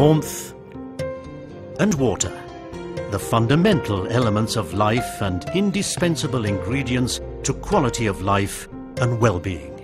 warmth and water, the fundamental elements of life and indispensable ingredients to quality of life and well-being.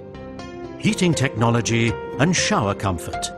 Heating technology and shower comfort.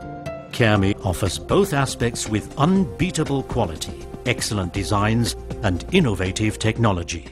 Kermi offers both aspects with unbeatable quality, excellent designs and innovative technology.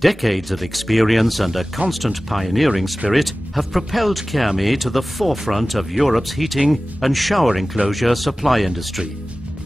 Decades of experience and a constant pioneering spirit have propelled Kermi to the forefront of Europe's heating and shower enclosure supply industry.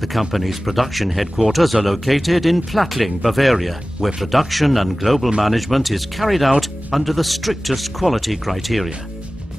The company's production headquarters are located in Plattling, Bavaria, where production and global management is carried out under the strictest quality criteria.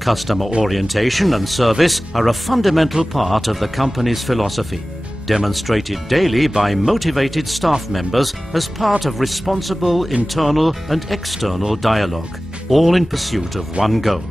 Customer orientation and service are a fundamental part of the company's philosophy demonstrated daily by motivated staff members as part of responsible internal and external dialogue, all in pursuit of one goal,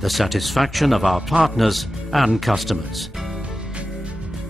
the satisfaction of our partners and customers.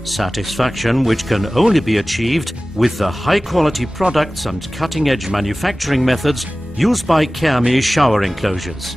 Satisfaction which can only be achieved with the high quality products and cutting edge manufacturing methods used by Kermi shower enclosures.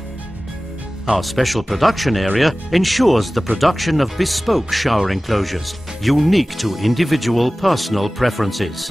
Our special production area ensures the production of bespoke shower enclosures, unique to individual personal preferences.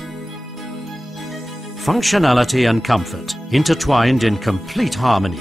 Functionality and comfort intertwined in complete harmony.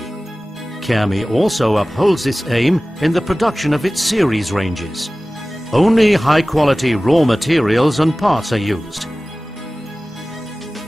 Kermi also upholds this aim in the production of its series ranges. Only high-quality raw materials and parts are used.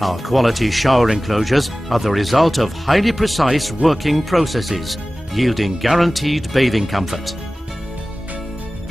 Our quality shower enclosures are the result of highly precise working processes yielding guaranteed bathing comfort.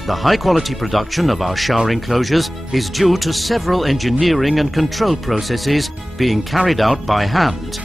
The high-quality production of our shower enclosures is due to several engineering and control processes being carried out by hand.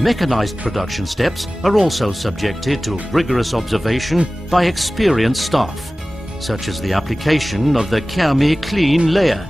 Mechanized production steps are also subjected to rigorous observation by experienced staff, such as the application of the Kermi Clean layer.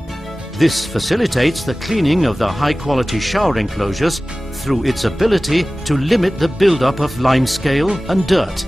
This facilitates the cleaning of the high-quality shower enclosures through its ability to limit the buildup of limescale and dirt.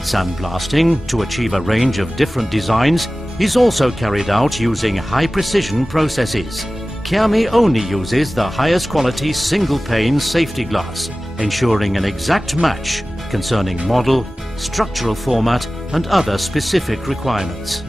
Sandblasting to achieve a range of different designs is also carried out using high-precision processes. Kermi only uses the highest quality single-pane safety glass, ensuring an exact match concerning model, structural format and other specific requirements.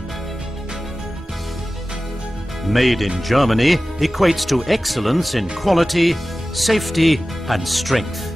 Made in Germany equates to excellence in quality, safety and strength.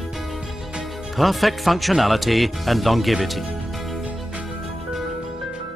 Perfect functionality and longevity.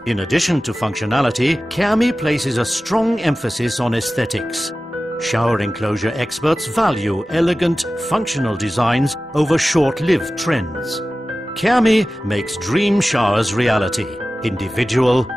In addition to functionality, Kermi places a strong emphasis on aesthetics. Shower enclosure experts value elegant, functional designs over short-lived trends. Kermi makes dream showers reality, individual,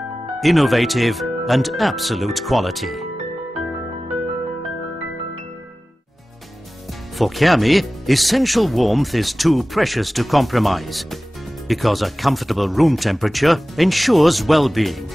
innovative and absolute quality. For Kermi, essential warmth is too precious to compromise because a comfortable room temperature ensures well-being.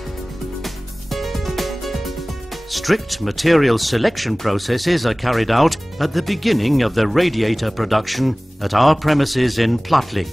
Strict material selection processes are carried out at the beginning of the radiator production at our premises in Plattling.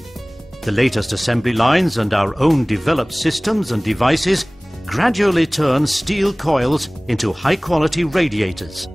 The latest assembly lines and our own developed systems and devices gradually turn steel coils into high-quality radiators.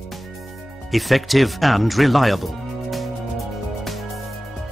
Effective and reliable.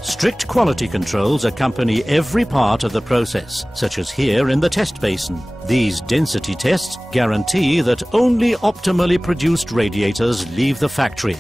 Strict quality controls accompany every part of the process, such as here in the test basin. These density tests guarantee that only optimally produced radiators leave the factory.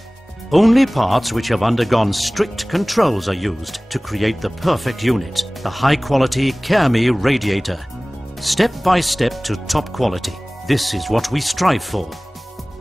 Only parts which have undergone strict controls are used to create the perfect unit, the high-quality Kermi radiator. Step by step to top quality. This is what we strive for.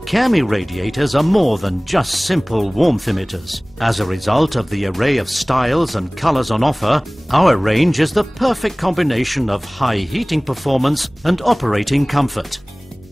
Kermi radiators are more than just simple warmth emitters. As a result of the array of styles and colors on offer, our range is the perfect combination of high heating performance and operating comfort.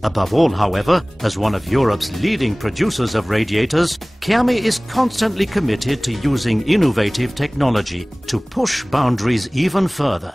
Above all, however, as one of Europe's leading producers of radiators, Kermi is constantly committed to using innovative technology to push boundaries even further.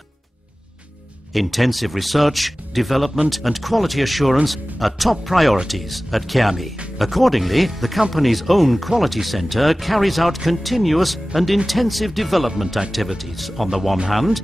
Intensive research, development and quality assurance are top priorities at Kermi. Accordingly, the company's own quality centre carries out continuous and intensive development activities on the one hand,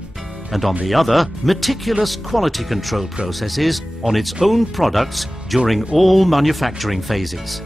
and on the other, meticulous quality control processes on its own products during all manufacturing phases.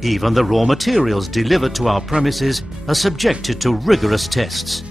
Even the raw materials delivered to our premises are subjected to rigorous tests.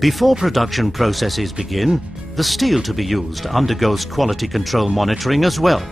Before production processes begin, the steel to be used undergoes quality control monitoring as well.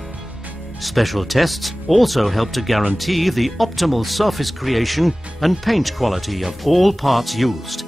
Special tests also help to guarantee the optimal surface creation and paint quality of all parts used.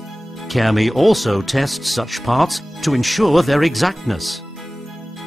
Kermi also tests such parts to ensure their exactness.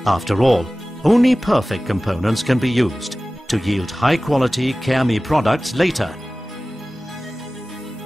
After all, only perfect components can be used to yield high-quality Kermi products later.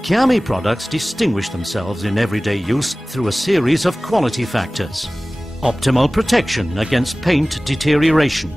Kermi products distinguish themselves in everyday use through a series of quality factors. Optimal protection against paint deterioration.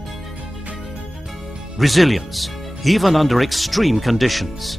Resilience, even under extreme conditions.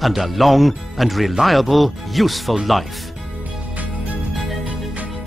And a long and reliable, useful life.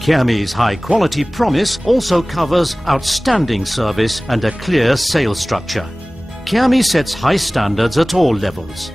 Kermi's high-quality promise also covers outstanding service and a clear sales structure. Kermi sets high standards at all levels,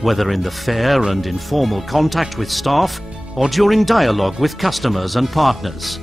whether in the fair and informal contact with staff or during dialogue with customers and partners.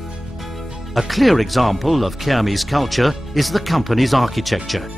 A clear example of Kermi's culture is the company's architecture.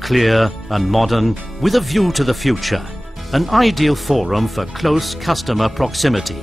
Clear and modern, with a view to the future, an ideal forum for close customer proximity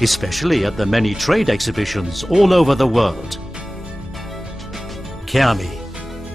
especially at the many trade exhibitions all over the world. Kermi,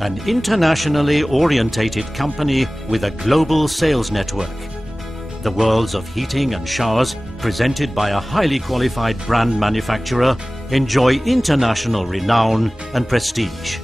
an internationally orientated company with a global sales network. The worlds of heating and showers, presented by a highly qualified brand manufacturer, enjoy international renown and prestige.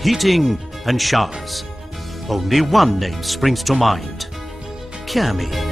Heating and showers. Only one name springs to mind. Kermi.